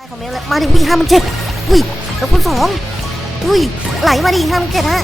ใต้คอมเมนต์เลยมาดิวิ่งห้ามันเจ็ดอุ้ยแล้วคุณสองอุ้ยไหลมาดิห้ามันเจ็ดฮะ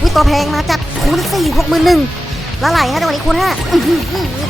อุ้ยตัวแพงมาจัดคูณสี่หกหมื่นหนึ่งละไหลฮะในวันนี้คูณห้า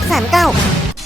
แสนเก้า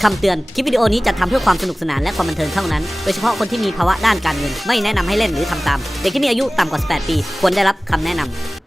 คำเตือน คลิปวิดีโอนี้จะทำเพื่อความสนุกสนานและความบันเทิงเท่านั้น โดยเฉพาะคนที่มีภาวะด้านการเงิน ไม่แนะนำให้เล่นหรือทำตาม เด็กที่มีอายุต่ำกว่า 18 ปี ควรได้รับคำแนะนำ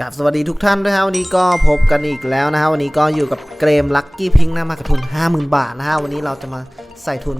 กับสวัสดีทุกท่านด้วยฮะวันนี้ก็พบกันอีกแล้วนะฮะวันนี้ก็อยู่กับเกมลั c กี้พิงค์นะมากระทุน 50,000 บาทนะฮะวันนี้เราจะมาใส่ทุน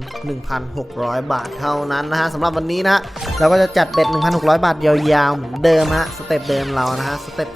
1,600 บาทเท่านั้นนะฮะสำหรับวันนี้นะเราก็จะจัดเบ็ด 1,600 บาทยาวๆเหมือนเดิมฮะสเต็ปเดิมเรานะฮะสเต็ป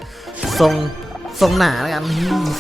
ทรงทรงหนาแล้วกัน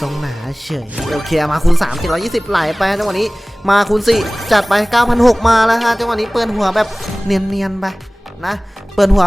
ทรงหนาเฉยโอเคมาคูณ3 720 ไหลไปจังหวะนี้มาคูณ4จัดไป 9,600 มาแล้วฮะจังหวะนี้เปิดหัวแบบเนียนๆไปนะเปิดหัว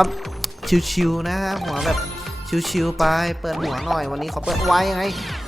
ชิวๆนะฮะหัวแบบ ชิวๆไป เปิดหัวหน่อยวันนี้ขอเปิดไว้ยังไง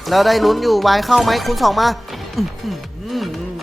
แล้วได้ลุ้นอยู่ไวเข้าไหมคูณสองมา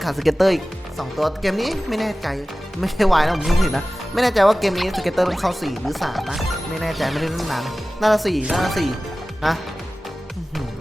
ขาดสเก็ตเตอร์อีกสองตัวเกมนี้ไม่แน่ใจไม่ใช่วายนะผมพูดผิดนะ ไม่แน่ใจว่าเกมนี้สเก็ตเตอร์ต้องเข้าสี่หรือสามนะ ไม่แน่ใจไม่ได้เล่นนานน่าจะสี่น่าจะสี่นะ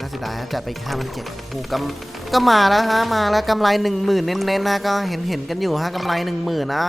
น่าเสียดายนะจัดไปอีกห้าพันเจ็ดโอ้กำก็มาแล้วฮะมาแล้วกำไรหนึ่งหมื่นเน้นๆนะก็เห็นเห็นๆกันอยู่ฮะกำไรหนึ่งหมื่นนะ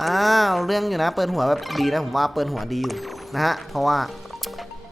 อ้าวเรื่องอยู่นะ เปิดหัวแบบดีนะผมว่าเปิดหัวดีอยู่นะฮะเพราะว่า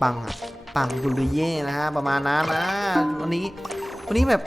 ปังอะปังบุรุเย่นะฮะประมาณนั้นนะวันนี้วันนี้แบบ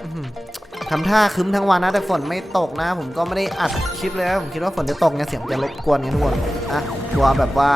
ทำท่าคึ้มทั้งวันนะแต่ฝนไม่ตกนะ ผมก็ไม่ได้อัดคลิปเลยนะผมคิดว่าฝนจะตกเนี่ยเสียงจะรบกวนเนี่ยทุกคนนะกลัวแบบว่า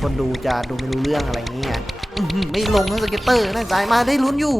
คนดูจะดูไม่รู้เรื่องอะไรอย่างเงี้ยอื้อหือไม่ลงนะสเก็ตเตอร์น่าใจมาได้ลุ้นอยู่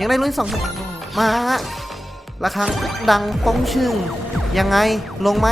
ยังได้ลุ้นสองมาฮะระฆังดังป้องชึ่งยังไงลงไหม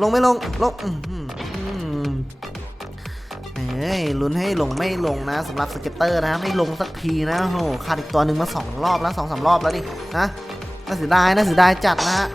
ลงไม่ลงลงอื้อหืออื้อหือ เอ้ยลุ้นให้ลงไม่ลงนะสำหรับสเก็ตเตอร์นะไม่ลงสักทีนะโหขาดอีกตัวหนึ่งมาสองรอบแล้วสองสามรอบแล้วดินะน่าเสียดายน่าเสียดายจัดนะฮะ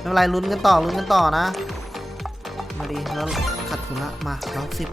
ไม่เป็นไรลุ้นกันต่อลุ้นกันต่อนะ มาดีแล้วขัดทุนละมาลองสิบ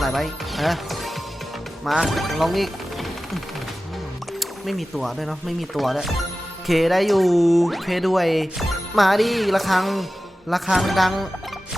หลไปเออมาลองอีกไม่มีตัวด้วยเนาะไม่มีตัวด้วยเคได้อยู่เคด้วย มาดิระฆังระฆังดัง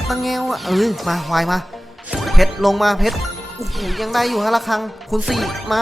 ตั้งแงวอะเออมาวายมา เพชรลงมาเพชรโอ้โหยังได้อยู่ฮะละครังคูณสี่มา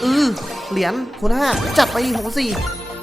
เออเหรียญคูณห้าจัดไปหกสี่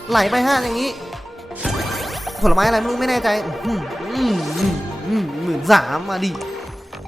ไหลไปห้าอย่างนี้ ผลไม้อะไรไม่รู้ไม่แน่ใจอื้อหืออื้อหือหมื่นสามมาดิ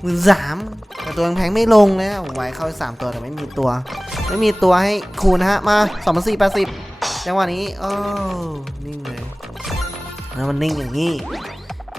หมื่นสามแต่ตัวแพงไม่ลงแล้วไว้เข้าสามตัวแต่ไม่มีตัว ไม่มีตัวให้คูณนะฮะมาสองพันสี่แปดสิบจังหวะนี้โอ้นิ่งเลยแล้วมันนิ่งอย่างนี้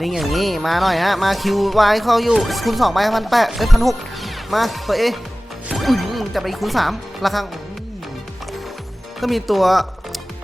นี่อย่างนี้มาหน่อยฮะมาคิววายเข้าอยู่คูณสองไปพันแปดเอ้ยพันหกมาเปิดเอจะไปคูณสามราคาอื้อก็มีตัว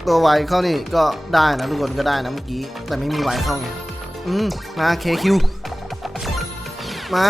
ตัววายเข้านี่ก็ได้นะทุกคนก็ได้นะเมื่อกี้แต่ไม่มีวายเข้าไงอืมมาเคคิวมา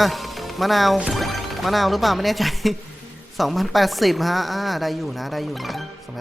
มะนาวมะนาวหรือเปล่าไม่แน่ใจ2,080ฮะอ่าได้อยู่นะได้อยู่นะ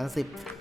2,010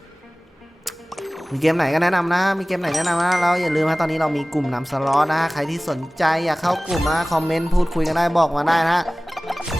มีเกมไหนก็แนะนำนะ มีเกมไหนแนะนำนะแล้วอย่าลืมนะตอนนี้เรามีกลุ่มนำสล็อตนะ ใครที่สนใจอยากเข้ากลุ่มนะคอมเมนต์พูดคุยกันได้บอกมาได้นะ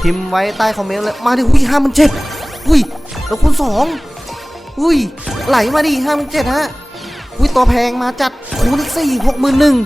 พิมพ์ไว้ใต้คอมเมนต์เลย มาดิอุ้ยห้ามันเจ็ดอุ้ยแล้วคูณสองอุ้ยไหลมาดิห้ามันเจ็ดฮะอุ้ยตัวแพงมาจัดคูณอีกสี่หกหมื่นหนึ่ง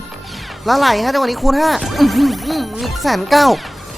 แล้วไหลฮะจังหวะนี้คูณห้าอื้อหืออื้ออีกแสนเก้า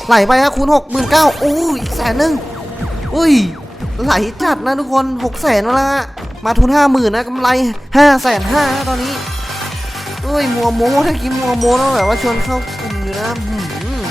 ไหลไปฮะคูณหกหมื่นเก้าโอ้ยอีกแสนหนึ่งอุ้ยไหลจัดนะทุกคนหกแสนแล้วฮะ มาทุนห้าหมื่นนะกำไรห้าแสนห้าตอนนี้เอ้ยมัวโม้ถ้ากินมัวโม้ต้องแบบว่าชวนเข้ากลุ่มอยู่นะหืม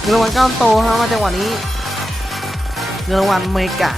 เงินรางวัลก้าวโตฮะมาจังหวะนี้เงินรางวัลเมกา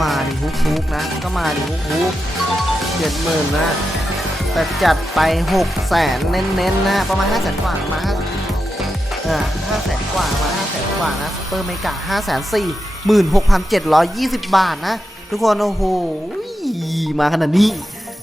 มาดิฮุกฮุกนะ ก็มาดิฮุกฮุกเจ็ดหมื่นนะแต่จัดไปหกแสนเน้นๆนะประมาณห้าแสนกว่ามาห้าเออห้าแสนกว่ามาห้าแสนกว่านะซุปเปอร์เมกาห้าแสนสี่หมื่นหกพันเจ็ดร้อยยี่สิบบาทนะ ทุกคนโอ้โห มาขนาดนี้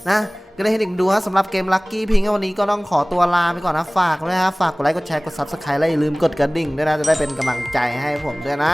นะก็ได้ให้เด็กดูฮะสำหรับเกมลัคกี้พิงวันนี้ก็ต้องขอตัวลาไปก่อนนะฝากด้วยฮะฝากกดไลค์กดแชร์กดซับสไครต์และอย่าลืมกดกระดิ่งด้วยนะจะได้เป็นกำลังใจให้ผมด้วยนะ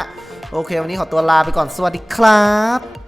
โอเค วันนี้ขอตัวลาไปก่อนสวัสดีครับ